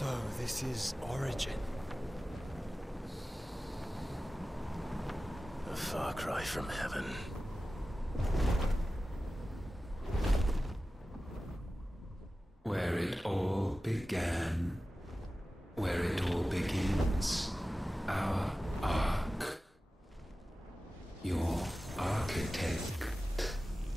So, this is Origin. A far cry from heaven.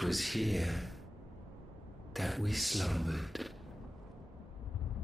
It was here that we slumbered.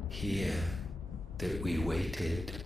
Here that we waited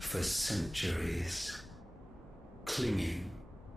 for centuries, clinging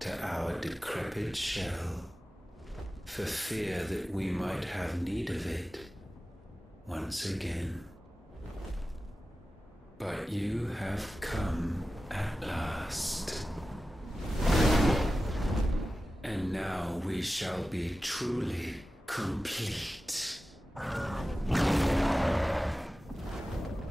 to our decrepit shell, for fear that we might have need of it once again. But you have come at last. We shall be truly complete.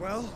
Well,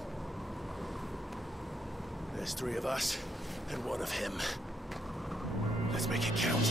there's three of us and one of him. Let's make it count.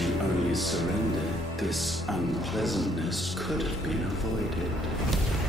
Enemies surrendered, this unpleasantness could have been avoided.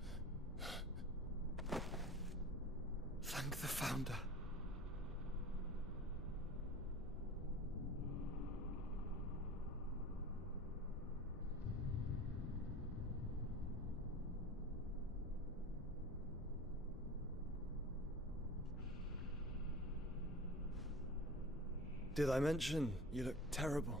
Did I mention you look terrible?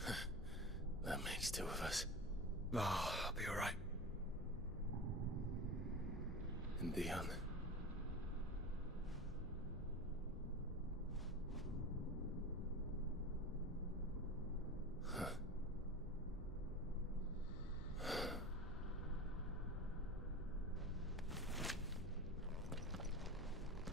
That makes two of us. Oh, I'll be alright. And Dion.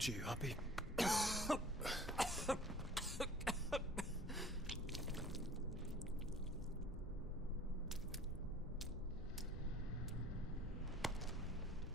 told you I'd be...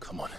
Come on.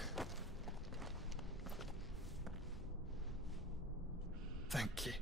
Thank you.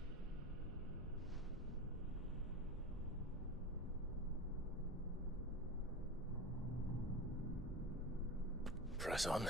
Press on.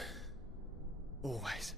Always.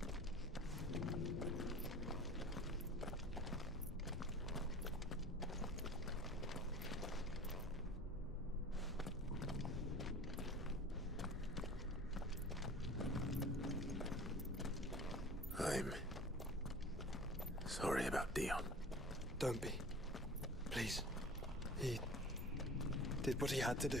Had to do.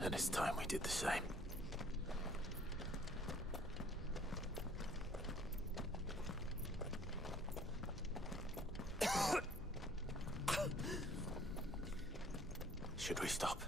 And it's time we did the same. Should we stop?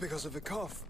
Because of the cough.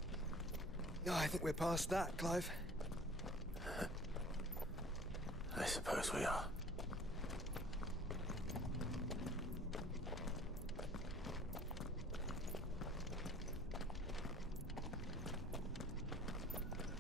Oh, I think we're past that, Clive. I suppose we are.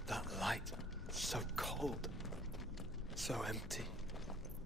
That light, so cold. So empty.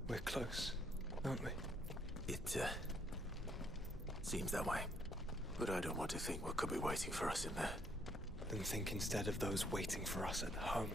We're close, aren't we? It, uh, seems that way. But I don't want to think what could be waiting for us in there. Then think instead of those waiting for us at home.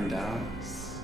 And ours.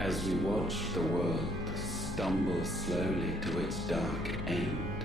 As we watch the world stumble slowly to its dark end,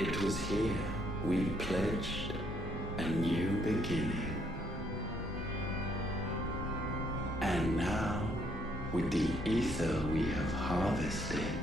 it was here we pledged a new beginning. And now, with the ether we have harvested,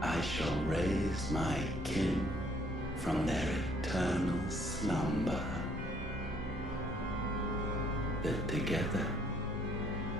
I shall raise my kin from their eternal slumber. That together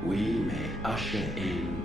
we may usher in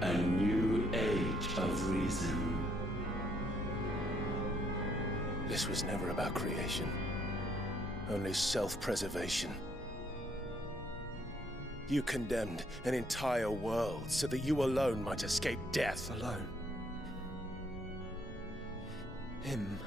a new age of reason. This was never about creation, only self preservation. You condemned an entire world so that you alone might escape death. Alone. Him.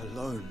Alone.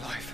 Clive.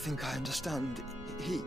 I think I understand. He.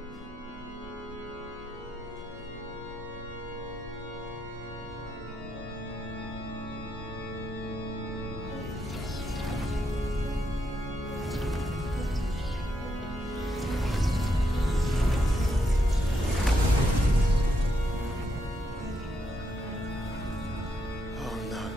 Oh no.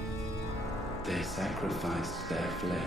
They sacrificed their flesh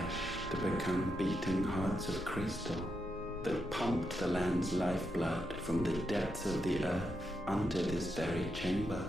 to become beating hearts of crystal that pumped the land's lifeblood from the depths of the earth unto this very chamber.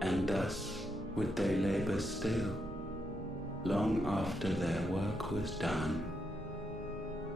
And thus would they labor still, long after their work was done,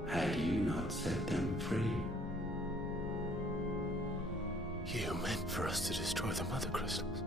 had you not set them free. You meant for us to destroy the Mother Crystals.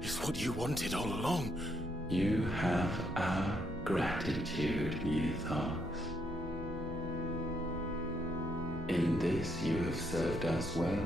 It's what you wanted all along. You have our gratitude, Mythos. In this you have served us well.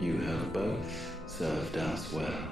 You have both served us well.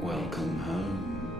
Welcome home,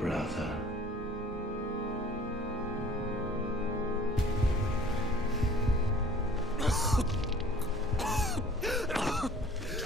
brother.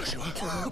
Joshua.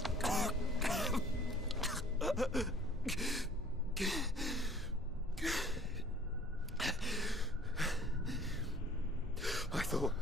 I thought.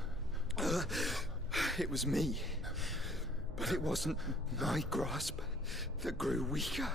uh, it was me. But it wasn't my grasp that grew weaker.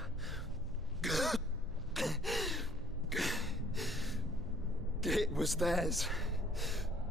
It was theirs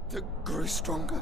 that grew stronger.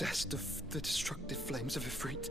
Possessed of the destructive flames of Ifrit.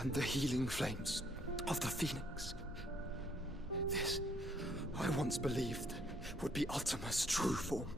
And the healing flames of the Phoenix. This, I once believed, would be Ultima's true form.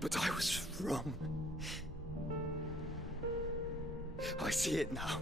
But I was wrong. I see it now.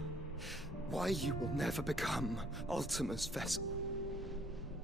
Why you will never become Ultima's vessel.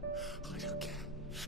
I don't care.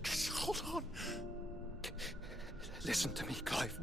Just hold on. Listen to me, Clive.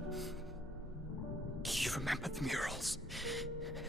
You remember the murals?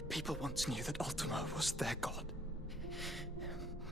People once knew that Ultima was their god.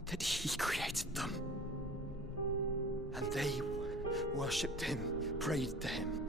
That he created them. And they worshipped him, prayed to him,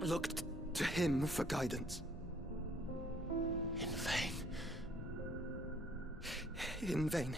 looked to him for guidance. In vain. In vain.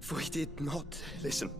For he did not listen,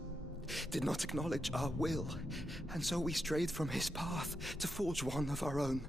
did not acknowledge our will, and so we strayed from his path to forge one of our own.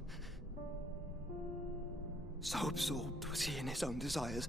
So absorbed was he in his own desires,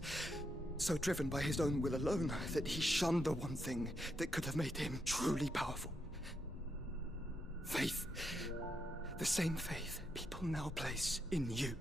so driven by his own will alone, that he shunned the one thing that could have made him truly powerful. Faith. The same faith people now place in you.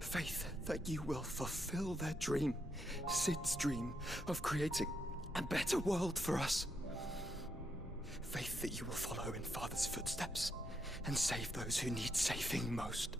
Faith that you will fulfill their dream, Sid's dream, of creating a better world for us. Faith that you will follow in Father's footsteps and save those who need saving most.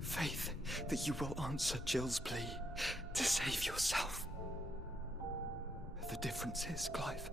Faith that you will answer Jill's plea to save yourself. The difference is, Clive,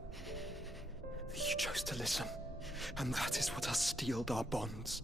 that you chose to listen, and that is what has steeled our bonds.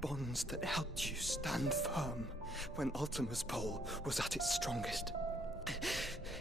Bonds that helped you stand firm when Ultima's pull was at its strongest.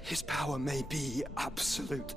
His power may be absolute,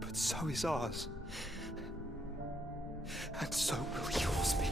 but so is ours. And so will yours be.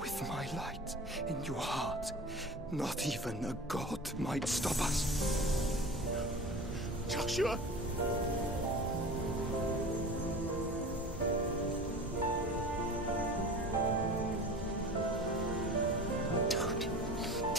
With my light in your heart, not even a god might stop us. Joshua!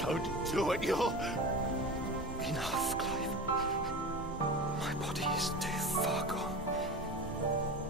Don't do it. You'll. Enough, Clive. My body is too far gone.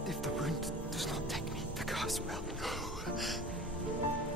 If the wound does not take me, the curse will. I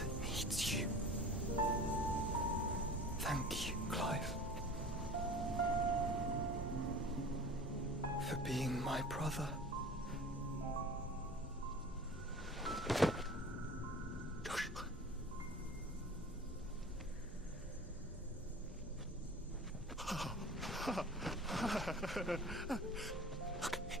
Okay.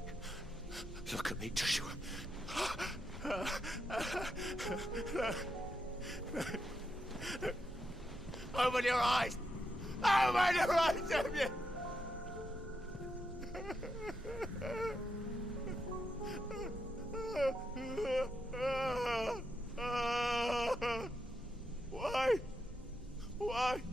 Look at me, Joshua. Open your eyes! Open your eyes, Damien! Why?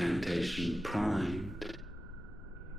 Incantation primed,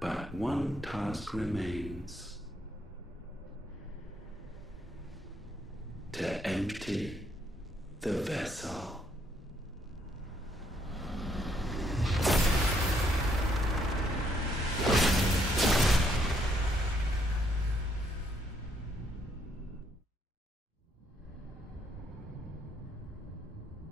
but one task remains. To empty the vessel.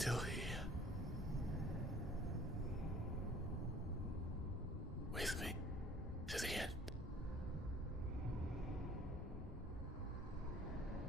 Still here. With me to the end.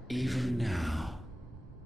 Even now,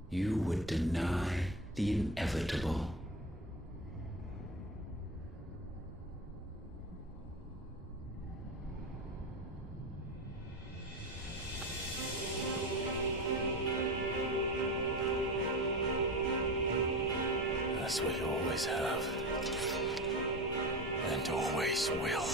you would deny the inevitable. What you always have. And always will.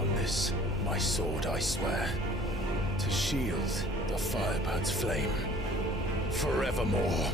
On this, my sword, I swear, to shield the Firebird's flame forevermore.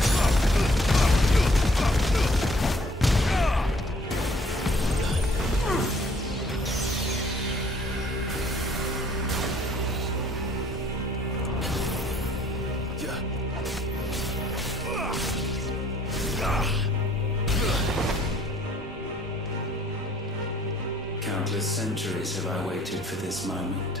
I waited for this moment.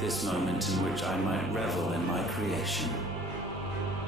This moment in which I might revel in my creation,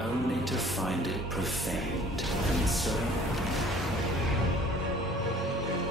only to find it profaned. And so,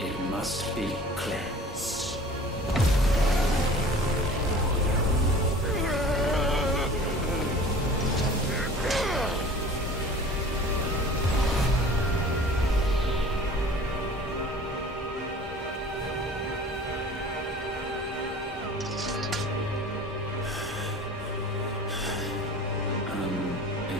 it must be cleansed.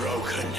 Broken.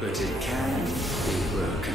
But it can be broken.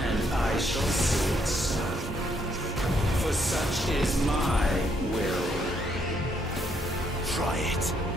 And I shall see it so. For such is my will. Try it.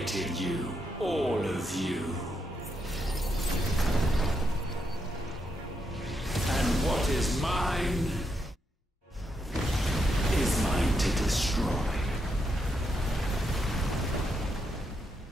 Created you, all of you. And what is mine is mine to destroy.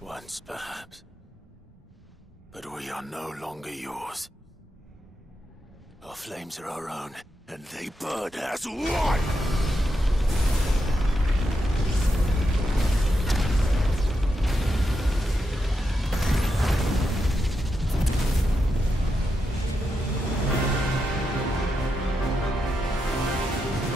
Once, perhaps. But we are no longer yours. Our flames are our own, and they burn as one!